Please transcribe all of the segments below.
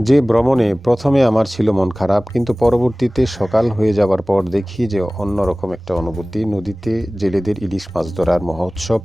যে ভ্রমণে প্রথমে আমার ছিল মন খারাপ, কিন্তু পরবর্তীতে সকাল হয়ে যাওয়ার পর দেখি যে অন্যরকম একটা অনুভূতি। নদীতে জেলেদের ইলিশ মাছ ধরার মহোৎসব,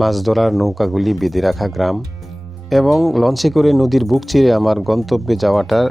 মাছ ধরার নৌকাগুলি বেঁধে রাখা গ্রাম এবং লঞ্চে করে নদীর বুক চিরে আমার গন্তব্যে যাওয়াটার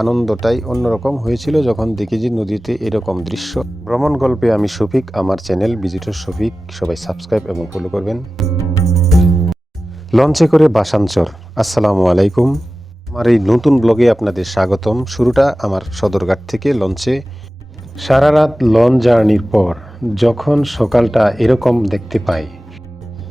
আনন্দটাই অন্যরকম হয়েছিল যখন দেখি যে নদীতে এরকম দৃশ্য। ভ্রমণ গল্পে আমি শফিক, আমার চ্যানেল ভিজিটর শফিক। সবাই সাবস্ক্রাইব এবং ফলো করবেন। লঞ্চে করে বাসাঞ্চর। আসসালামু আলাইকুম। আমার এই নতুন ব্লগে আপনাদের স্বাগতম। শুরুটা আমার সদরঘাট থেকে লঞ্চে। সারা রাত লঞ্চ জার্নির পর যখন সকালটা এরকম দেখতে পাই,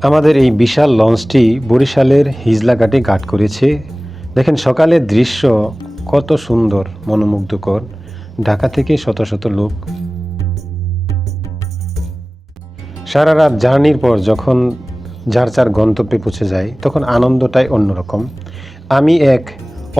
আমাদের এই বিশাল লঞ্চটি বরিশালের হিজলাঘাটে ঘাট করেছে। দেখেন সকালের দৃশ্য কত সুন্দর, মনোমুগ্ধকর। ঢাকা থেকে শত শত লোক। সারা রাত জার্নির পর যখন যার যার গন্তব্যে পৌঁছে যায় তখন আনন্দটাই অন্যরকম। আমি এক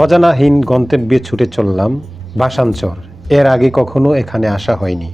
অজানাহীন গন্তব্যে ছুটে চললাম বাসাঞ্চর এর আগে কখনো এখানে আসা হয়নি।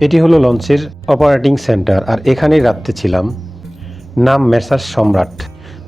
এটি হলো লঞ্চের অপারেটিং সেন্টার আর এখানেই রাত্রে ছিলাম। নাম মেসার সম্রাট।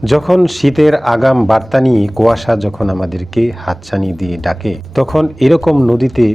যখন শীতের আগাম বার্তা নিয়ে কুয়াশা যখন আমাদেরকে হাতছানি দিয়ে ডাকে, তখন এরকম নদীতে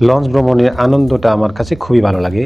লঞ্চ ভ্রমণের আনন্দটা আমার কাছে খুবই ভালো লাগে।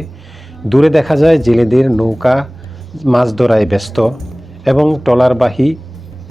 দূরে দেখা যায় জেলেদের নৌকা, মাছ ধরায় ব্যস্ত এবং ট্রলারবাহী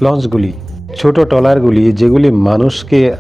লঞ্চগুলি। ছোট ট্রলারগুলি যেগুলি মানুষকে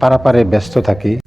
পারাপারে ব্যস্ত থাকে।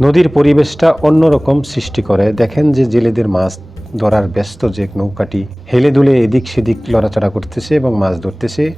নদীর পরিবেশটা অন্যরকম সৃষ্টি করে। দেখেন যে জেলেদের মাছ ধরার ব্যস্ত যে নৌকাটি হেলে দুলে এদিক সেদিক লড়াচড়া করতেছে এবং মাছ ধরতেছে।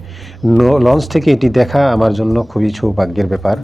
লঞ্চ থেকে এটি দেখা আমার জন্য খুবই সৌভাগ্যের ব্যাপার।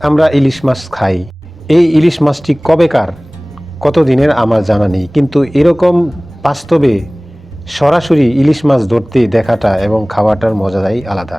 আমরা ইলিশ মাছ খাই। এই ইলিশ মাছটি কবেকার কতদিনের আমার জানা নেই। কিন্তু এরকম বাস্তবে সরাসরি ইলিশ মাছ ধরতে দেখাটা এবং খাওয়াটার মজাটাই আলাদা।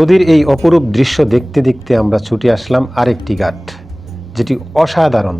নদীর এই অপরূপ দৃশ্য দেখতে দেখতে আমরা ছুটে আসলাম আরেকটি ঘাট, যেটি অসাধারণ।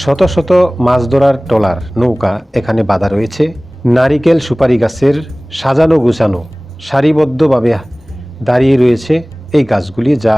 শত শত মাছ ধরার ট্রলার নৌকা এখানে বাঁধা রয়েছে। নারিকেল সুপারি গাছের সাজানো গুছানো, সারিবদ্ধভাবে দাঁড়িয়ে রয়েছে এই গাছগুলি, যা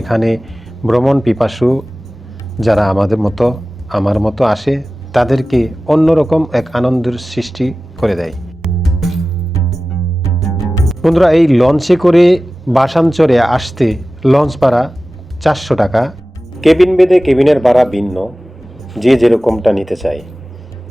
এখানে ভ্রমণ পিপাসু যারা আমাদের মতো, আমার মতো আসে, তাদেরকে অন্যরকম এক আনন্দের সৃষ্টি করে দেয়। বন্ধুরা, এই লঞ্চে করে বাসাঞ্চরে আসতে লঞ্চ ভাড়া চারশো টাকা। কেবিন বেদে কেবিনের ভাড়া ভিন্ন, যে যেরকমটা নিতে চায়।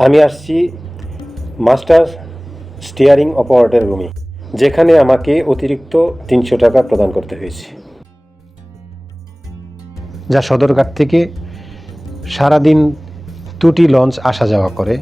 আমি আসছি মাস্টার স্টিয়ারিং অপারেটর রুমে, যেখানে আমাকে অতিরিক্ত তিনশো টাকা প্রদান করতে হয়েছে। যা সদরঘাট থেকে সারাদিন দুটি লঞ্চ আসা যাওয়া করে।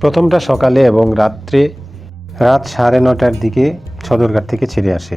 প্রথমটা সকালে এবং রাত্রে রাত সাড়ে নটার দিকে সদরঘাট থেকে ছেড়ে আসে।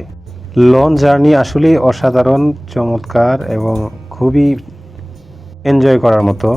লঞ্চ জার্নি আসলেই অসাধারণ, চমৎকার এবং খুবই এনজয় করার মতো।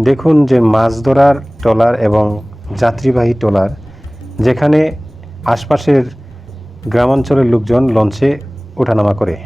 দেখুন যে মাছ ধরার ট্রলার এবং যাত্রীবাহী ট্রলার, যেখানে আশপাশের গ্রামাঞ্চলের লোকজন লঞ্চে ওঠানামা করে।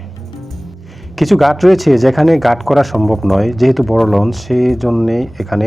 কিছু ঘাট রয়েছে যেখানে ঘাট করা সম্ভব নয়, যেহেতু বড় লঞ্চ সেই জন্যে এখানে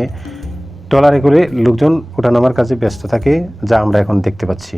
ট্রলারে করে লোকজন ওঠানামার কাজে ব্যস্ত থাকে, যা আমরা এখন দেখতে পাচ্ছি।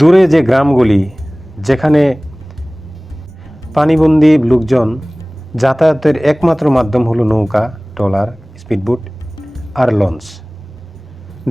দূরে যে গ্রামগুলি, যেখানে পানিবন্দী লোকজন যাতায়াতের একমাত্র মাধ্যম হলো নৌকা, ট্রলার, স্পিডবোট আর লঞ্চ।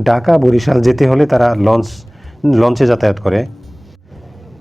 ঢাকা বরিশাল যেতে হলে তারা লঞ্চ, লঞ্চে যাতায়াত করে।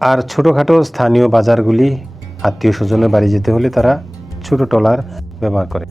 আর ছোটোখাটো স্থানীয় বাজারগুলি আত্মীয় স্বজনের বাড়ি যেতে হলে তারা ছোট ট্রলার ব্যবহার করে।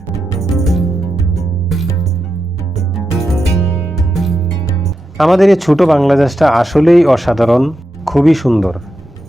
আমাদের এই ছোট বাংলাদেশটা আসলেই অসাধারণ, খুবই সুন্দর।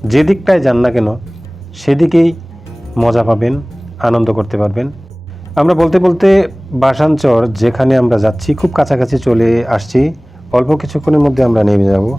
যে দিকটায় যান না কেন, সেদিকেই মজা পাবেন, আনন্দ করতে পারবেন। আমরা বলতে বলতে বাসাঞ্চর যেখানে আমরা যাচ্ছি, খুব কাছাকাছি চলে আসছি। অল্প কিছুক্ষণের মধ্যে আমরা নেমে যাব।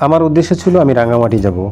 আমার উদ্দেশ্য ছিল আমি রাঙামাটি যাব।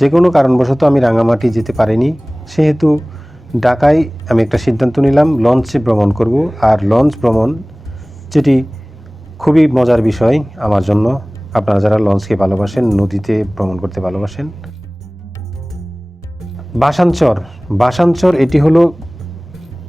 যে কোনো কারণবশত আমি রাঙামাটি যেতে পারিনি। সেহেতু ঢাকায় আমি একটা সিদ্ধান্ত নিলাম, লঞ্চে ভ্রমণ করব। আর লঞ্চ ভ্রমণ, যেটি খুবই মজার বিষয় আমার জন্য। আপনারা যারা লঞ্চকে ভালোবাসেন, নদীতে ভ্রমণ করতে ভালোবাসেন। বাসাঞ্চর বাসাঞ্চর এটি হলো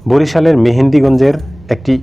বরিশালের মেহেন্দিগঞ্জের একটি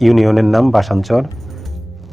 ইউনিয়নের নাম বাসাঞ্চর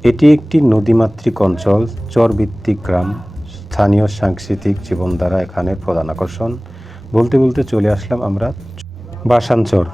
এটি একটি নদীমাতৃক অঞ্চল, চরভিত্তিক গ্রাম। স্থানীয় সাংস্কৃতিক জীবনধারা এখানে প্রধান আকর্ষণ। বলতে বলতে চলে আসলাম আমরা বাসানচর।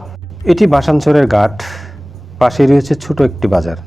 এটি বাসানচরের ঘাট। পাশে রয়েছে ছোট একটি বাজার।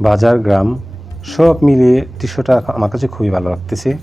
বাজার, গ্রাম, সব মিলিয়ে দৃশ্যটা আমার কাছে খুবই ভালো লাগতেছে।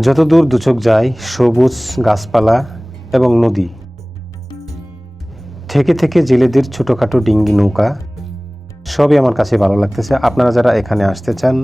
যতদূর দুচোখ যায়, সবুজ গাছপালা এবং নদী। থেকে থেকে জেলেদের ছোটোখাটো ডিঙ্গি নৌকা সবই আমার কাছে ভালো লাগতেছে। আপনারা যারা এখানে আসতে চান,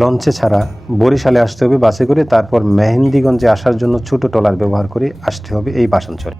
লঞ্চে ছাড়া বরিশালে আসতে হবে, বাসে করে, তারপর মেহেন্দিগঞ্জে আসার জন্য ছোট ট্রলার ব্যবহার করে আসতে হবে এই বাসাঞ্চলে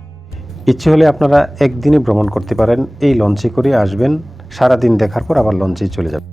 ইচ্ছে হলে আপনারা একদিনে ভ্রমণ করতে পারেন, এই লঞ্চে করে আসবেন, সারাদিন দেখার পর আবার লঞ্চেই চলে যাবেন।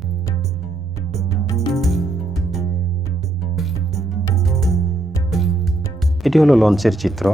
এটি হলো লঞ্চের চিত্র।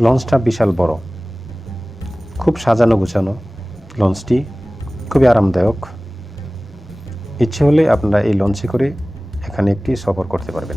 লঞ্চটা বিশাল বড়। খুব সাজানো গোছানো লঞ্চটি। খুবই আরামদায়ক। ইচ্ছে হলে আপনারা এই লঞ্চে করে এখানে একটি সফর করতে পারবেন।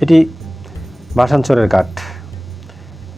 এটি বাসাঞ্চরের ঘাট।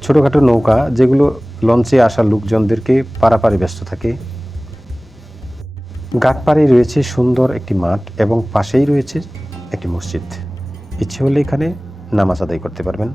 ছোটোখাটো নৌকা যেগুলো লঞ্চে আসা লোকজনদেরকে পারাপারে ব্যস্ত থাকে। ঘাট পাড়ে রয়েছে সুন্দর একটি মাঠ এবং পাশেই রয়েছে একটি মসজিদ। ইচ্ছে হলে এখানে নামাজ আদায় করতে পারবেন।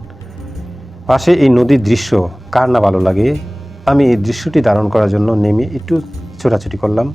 পাশে এই নদীর দৃশ্য, কার না ভালো লাগে? আমি এই দৃশ্যটি ধারণ করার জন্য নেমে একটু ছোটাছুটি করলাম।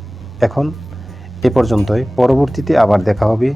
এখন এ পর্যন্তই। পরবর্তীতে আবার দেখা হবে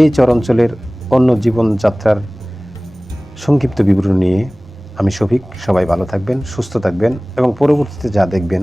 এই চরাঞ্চলের অন্য জীবনযাত্রার সংক্ষিপ্ত বিবরণ নিয়ে। আমি শফিক, সবাই ভালো থাকবেন, সুস্থ থাকবেন এবং পরবর্তীতে যা দেখবেন